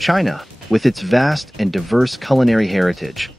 China, with its vast and diverse culinary heritage,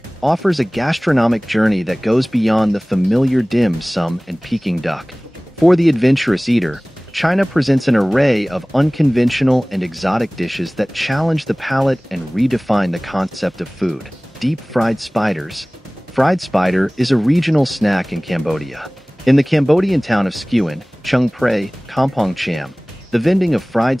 offers a gastronomic journey that goes beyond the familiar dim sum and Peking duck. For the adventurous eater, China presents an array of unconventional and exotic dishes that challenge the palate and redefine the concept of food. Deep fried spiders. Fried spider is a regional snack in Cambodia. In the Cambodian town of Skuon, Cheung Prey, Kampong Cham, the vending of fried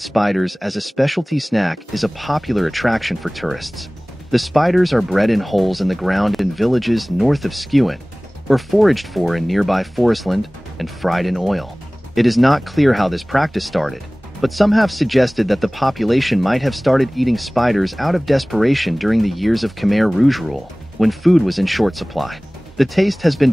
spiders as a specialty snack is a popular attraction for tourists. The spiders are bred in holes in the ground in villages north of Skuon, or foraged for in nearby forestland and fried in oil. It is not clear how this practice started, but some have suggested that the population might have started eating spiders out of desperation during the years of Khmer Rouge rule, when food was in short supply. The taste has been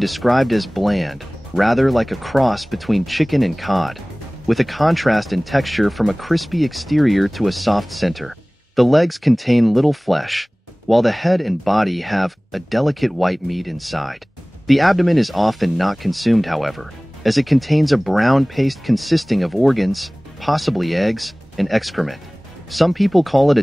described as bland, rather like a cross between chicken and cod, with a contrast in texture from a crispy exterior to a soft center. The legs contain little flesh, while the head and body have a delicate white meat inside. The abdomen is often not consumed, however, as it contains a brown paste consisting of organs, possibly eggs, and excrement. Some people call it a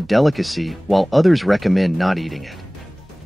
delicacy, while others recommend not eating it.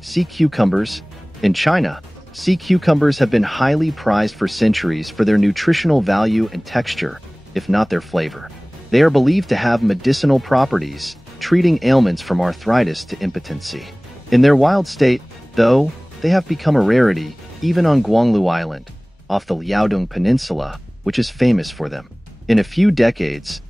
Sea cucumbers. In China, sea cucumbers have been highly prized for centuries for their nutritional value and texture, if not their flavor. They are believed to have medicinal properties, treating ailments from arthritis to impotency. In their wild state, though, they have become a rarity, even on Guanglu Island, off the Liaodong Peninsula, which is famous for them. In a few decades,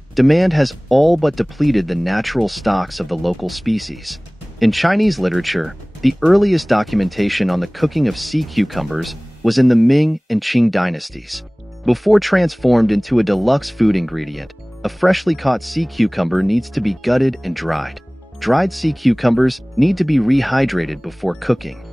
demand has all but depleted the natural stocks of the local species. In Chinese literature, the earliest documentation on the cooking of sea cucumbers was in the Ming and Qing dynasties. Before transformed into a deluxe food ingredient, a freshly caught sea cucumber needs to be gutted and dried. Dried sea cucumbers need to be rehydrated before cooking.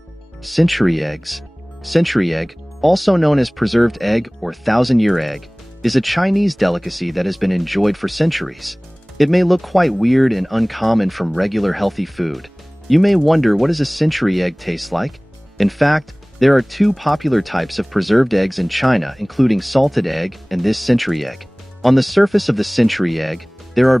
Century eggs. Century egg, also known as preserved egg or thousand-year egg, is a Chinese delicacy that has been enjoyed for centuries. It may look quite weird and uncommon from regular healthy food. You may wonder what does a century egg taste like? In fact, there are two popular types of preserved eggs in China, including salted egg and this century egg. On the surface of the century egg, there are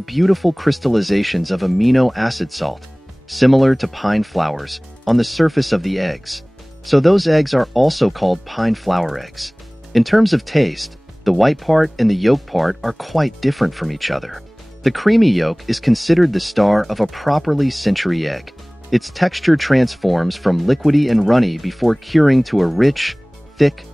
beautiful crystallizations of amino acid salt, similar to pine flowers, on the surface of the eggs. So those eggs are also called pine flower eggs. In terms of taste, the white part and the yolk part are quite different from each other. The creamy yolk is considered the star of a properly century egg, its texture transforms from liquidy and runny before curing to a rich, thick,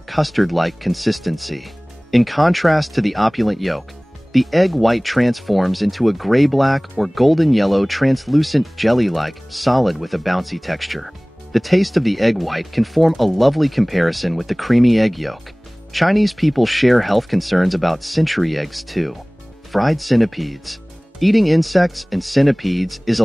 custard-like consistency. In contrast to the opulent yolk, the egg white transforms into a gray-black or golden-yellow translucent jelly-like solid with a bouncy texture. The taste of the egg white can form a lovely comparison with the creamy egg yolk. Chinese people share health concerns about century eggs too. Fried centipedes. Eating insects and centipedes is a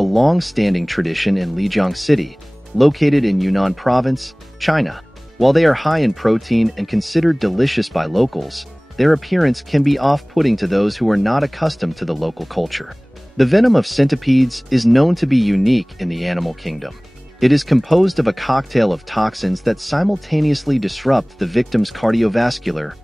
long-standing tradition in Lijiang City, located in Yunnan Province, China. While they are high in protein and considered delicious by locals, their appearance can be off-putting to those who are not accustomed to the local culture. The venom of centipedes is known to be unique in the animal kingdom. It is composed of a cocktail of toxins that simultaneously disrupt the victim's cardiovascular,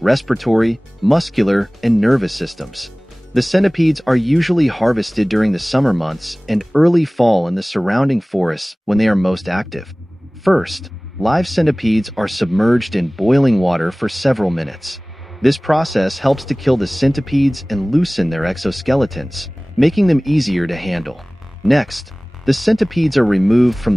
respiratory, muscular, and nervous systems. The centipedes are usually harvested during the summer months and early fall in the surrounding forests when they are most active. First, live centipedes are submerged in boiling water for several minutes. This process helps to kill the centipedes and loosen their exoskeletons, making them easier to handle. Next, the centipedes are removed from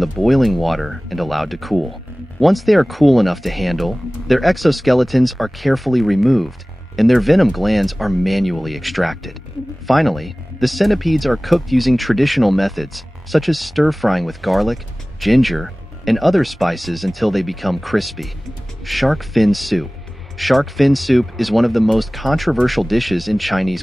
the boiling water and allowed to cool. Once they are cool enough to handle, their exoskeletons are carefully removed and their venom glands are manually extracted. Finally, the centipedes are cooked using traditional methods, such as stir-frying with garlic, ginger, and other spices until they become crispy. Shark fin soup. Shark fin soup is one of the most controversial dishes in Chinese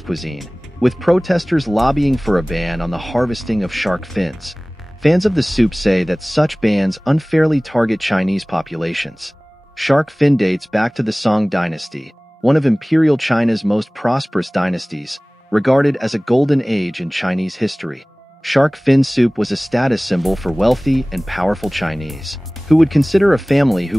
cuisine, with protesters lobbying for a ban on the harvesting of shark fins. Fans of the soup say that such bans unfairly target Chinese populations. Shark fin dates back to the Song dynasty, one of Imperial China's most prosperous dynasties, regarded as a golden age in Chinese history. Shark fin soup was a status symbol for wealthy and powerful Chinese, who would consider a family who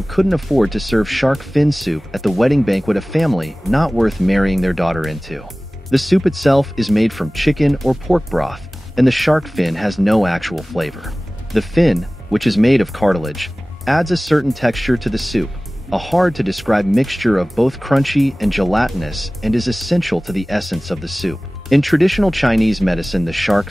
couldn't afford to serve shark fin soup at the wedding banquet a family not worth marrying their daughter into. The soup itself is made from chicken or pork broth, and the shark fin has no actual flavor. The fin, which is made of cartilage, adds a certain texture to the soup, a hard-to-describe mixture of both crunchy and gelatinous and is essential to the essence of the soup. In traditional Chinese medicine, the shark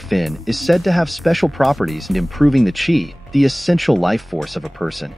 fin is said to have special properties in improving the qi, the essential life force of a person.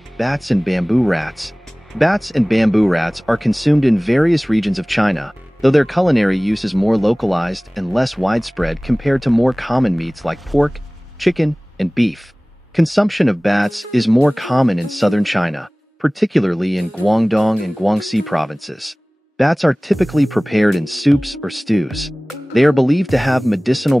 Bats and bamboo rats. Bats and bamboo rats are consumed in various regions of China, though their culinary use is more localized and less widespread compared to more common meats like pork, chicken, and beef. Consumption of bats is more common in southern China, particularly in Guangdong and Guangxi provinces. Bats are typically prepared in soups or stews. They are believed to have medicinal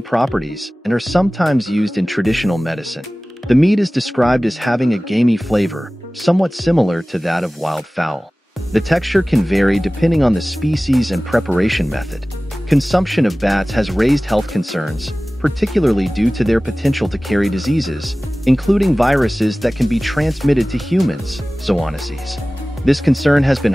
properties and are sometimes used in traditional medicine. The meat is described as having a gamey flavor, somewhat similar to that of wild fowl. The texture can vary depending on the species and preparation method. Consumption of bats has raised health concerns, particularly due to their potential to carry diseases, including viruses that can be transmitted to humans, zoonoses. This concern has been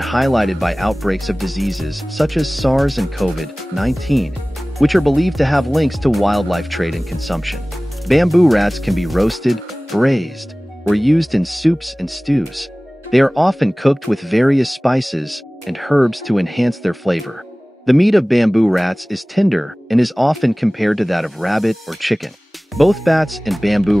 highlighted by outbreaks of diseases such as SARS and COVID-19, which are believed to have links to wildlife trade and consumption. Bamboo rats can be roasted, braised, or used in soups and stews. They are often cooked with various spices and herbs to enhance their flavor. The meat of bamboo rats is tender and is often compared to that of rabbit or chicken. Both bats and bamboo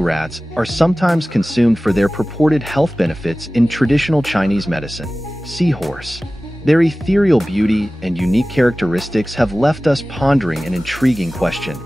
rats are sometimes consumed for their purported health benefits in traditional Chinese medicine. Seahorse. Their ethereal beauty and unique characteristics have left us pondering an intriguing question.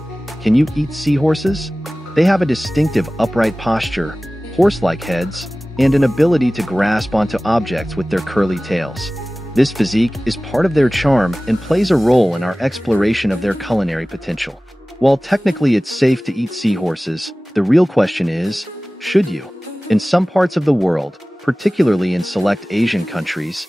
Can you eat seahorses? They have a distinctive upright posture, horse-like heads, and an ability to grasp onto objects with their curly tails. This physique is part of their charm and plays a role in our exploration of their culinary potential. While technically it's safe to eat seahorses, the real question is, should you? In some parts of the world, particularly in select Asian countries,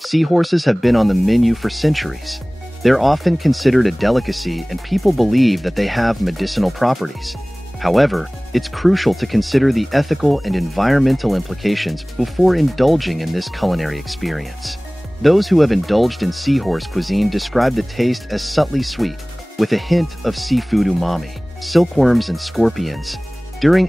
seahorses have been on the menu for centuries. They're often considered a delicacy and people believe that they have medicinal properties. However, it's crucial to consider the ethical and environmental implications before indulging in this culinary experience. Those who have indulged in seahorse cuisine describe the taste as subtly sweet, with a hint of seafood umami. Silkworms and scorpions. During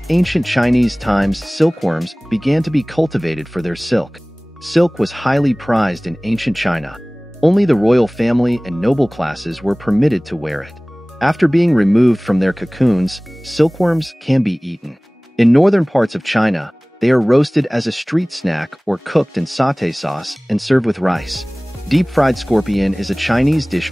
ancient Chinese times, silkworms began to be cultivated for their silk. Silk was highly prized in ancient China. Only the royal family and noble classes were permitted to wear it. After being removed from their cocoons, silkworms can be eaten. In northern parts of China, they are roasted as a street snack or cooked in satay sauce and served with rice. Deep fried scorpion is a Chinese dish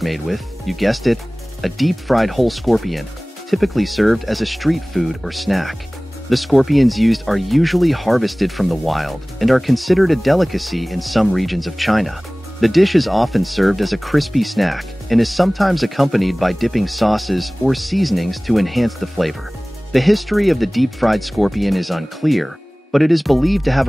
made with, you guessed it, a deep-fried whole scorpion, typically served as a street food or snack. The scorpions used are usually harvested from the wild and are considered a delicacy in some regions of China. The dish is often served as a crispy snack and is sometimes accompanied by dipping sauces or seasonings to enhance the flavor. The history of the deep-fried scorpion is unclear, but it is believed to have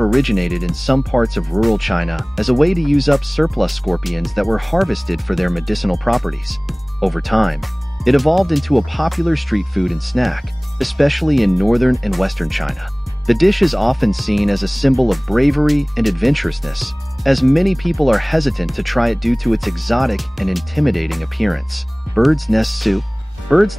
originated in some parts of rural China as a way to use up surplus scorpions that were harvested for their medicinal properties. Over time, it evolved into a popular street food and snack, especially in northern and western China. The dish is often seen as a symbol of bravery and adventurousness, as many people are hesitant to try it due to its exotic and intimidating appearance. Bird's nest soup. Bird's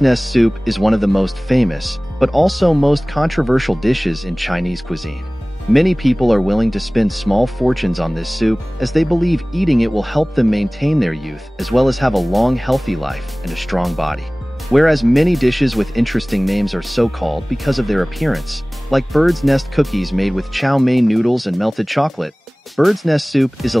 nest soup is one of the most famous, but also most controversial dishes in Chinese cuisine. Many people are willing to spend small fortunes on this soup as they believe eating it will help them maintain their youth as well as have a long healthy life and a strong body. Whereas many dishes with interesting names are so called because of their appearance, like bird's nest cookies made with chow mein noodles and melted chocolate. Bird's nest soup is a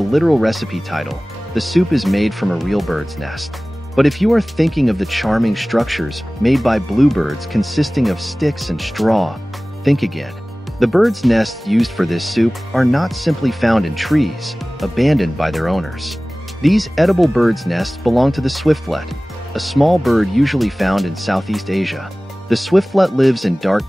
literal recipe title. The soup is made from a real bird's nest. But if you are thinking of the charming structures made by bluebirds consisting of sticks and straw, think again. The bird's nests used for this soup are not simply found in trees, abandoned by their owners. These edible bird's nests belong to the swiftlet, a small bird usually found in Southeast Asia. The swiftlet lives in dark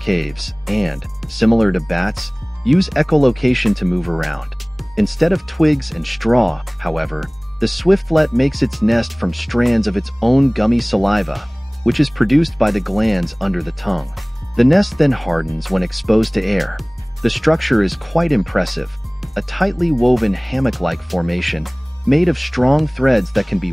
caves and, similar to bats, use echolocation to move around. Instead of twigs and straw, however, the swiftlet makes its nest from strands of its own gummy saliva, which is produced by the glands under the tongue. The nest then hardens when exposed to air. The structure is quite impressive, a tightly woven hammock-like formation made of strong threads that can be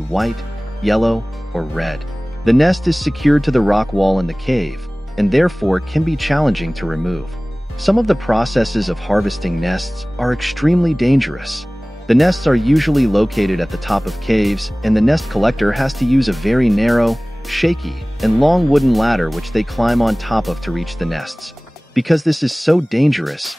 white, yellow, or red. The nest is secured to the rock wall in the cave, and therefore can be challenging to remove. Some of the processes of harvesting nests are extremely dangerous. The nests are usually located at the top of caves, and the nest collector has to use a very narrow, shaky, and long wooden ladder which they climb on top of to reach the nests. Because this is so dangerous,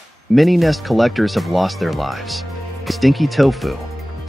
many nest collectors have lost their lives. Stinky Tofu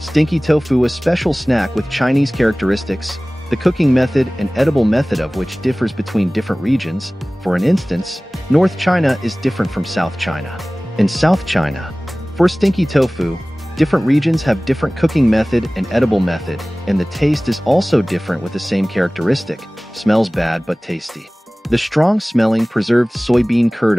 Stinky tofu, a special snack with Chinese characteristics, the cooking method and edible method of which differs between different regions. For an instance, North China is different from South China. In South China, for stinky tofu, different regions have different cooking method and edible method, and the taste is also different with the same characteristic, smells bad but tasty. The strong-smelling preserved soybean curd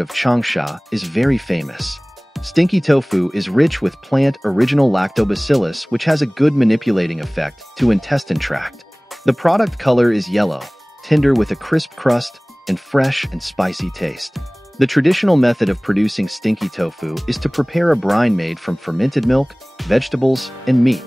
of Changsha is very famous. Stinky tofu is rich with plant original lactobacillus which has a good manipulating effect to intestine tract. The product color is yellow, tender with a crisp crust, and fresh and spicy taste. The traditional method of producing stinky tofu is to prepare a brine made from fermented milk, vegetables, and meat.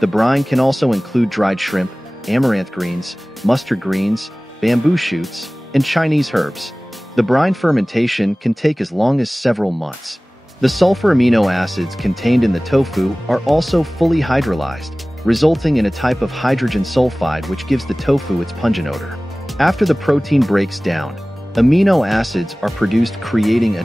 The brine can also include dried shrimp, amaranth greens, mustard greens, bamboo shoots, and Chinese herbs. The brine fermentation can take as long as several months. The sulfur amino acids contained in the tofu are also fully hydrolyzed, resulting in a type of hydrogen sulfide which gives the tofu its pungent odor. After the protein breaks down, amino acids are produced creating a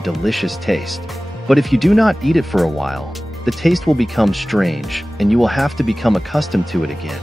delicious taste. But if you do not eat it for a while, the taste will become strange and you will have to become accustomed to it again.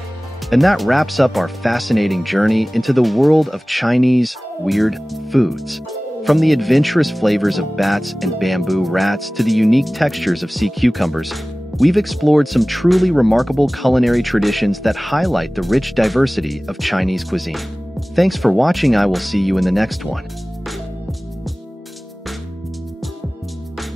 And that wraps up our fascinating journey into the world of Chinese weird foods. From the adventurous flavors of bats and bamboo rats to the unique textures of sea cucumbers, we've explored some truly remarkable culinary traditions that highlight the rich diversity of Chinese cuisine. Thanks for watching I will see you in the next one.